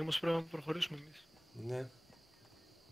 Όμως πρέπει να προχωρήσουμε εμείς. Ναι.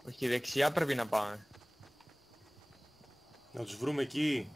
Όχι, δεξιά πρέπει να πάμε. Να τους βρούμε εκεί.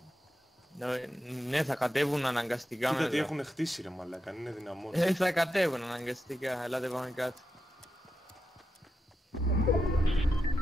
Ναι, Ναι, θα κατέβουν αναγκαστικά Κοίτα τι μετά. έχουν χτίσει ρε μαλάκα, είναι δυναμός. Ε, θα κατέβουν αναγκαστικά. Ελάτε πάμε κάτω.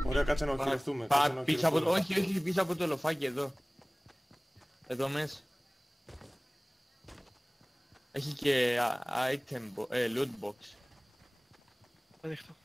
Ωραία, κάτσε να Πα- οχυρευτούμε. πα- κάτσε να πίσω από το... οχυρευτούμε. Όχι, όχι, πίσω από το λοφάκι εδώ. Εδώ μέσα. Έχει και α, item, bo- ε, loot box. Ανοιχτό.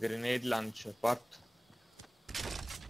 Grenade launcher, πάρ' το.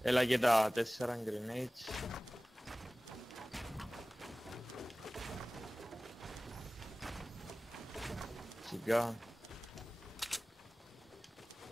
Έλα και τα τέσσερα grenades. Σιγά.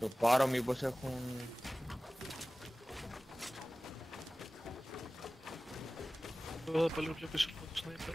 Το πάρω μήπως έχουν... Εγώ θα πάω λίγο πιο πίσω από το sniper.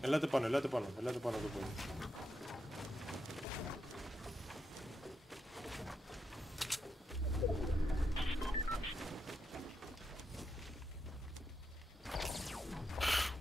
Ελάτε πάνω, ελάτε πάνω, ελάτε πάνω το πολύ.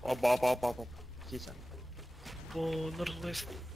Όπα, όπα, όπα, όπα. Χύσα. Το Northwest.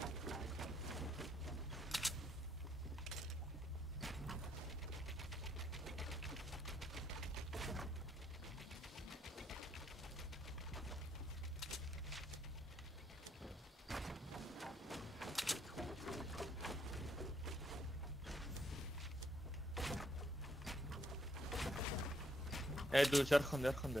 Ε, τους έρχονται, έρχονται.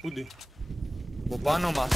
Πούντι. Από πάνω μας.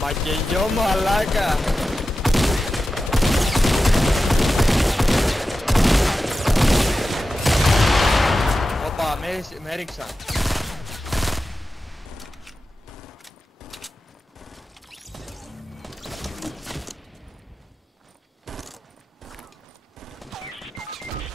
Μα και γιο μαλάκα. Όπα, με, με έριξαν.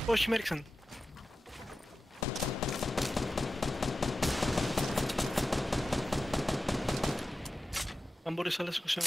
Όχι, με έριξαν. Αν μπορείς άλλα 20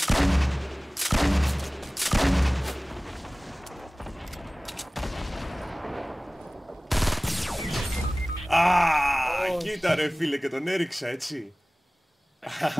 Α, Όχι. κοίτα ρε φίλε και τον έριξα έτσι.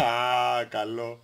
Α, καλό.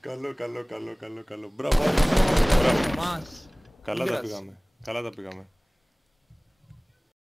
Καλό, καλό, καλό, καλό, καλό. Μπράβο. Μπράβο. Μας. Καλά τα Πήρας. πήγαμε. Καλά τα πήγαμε.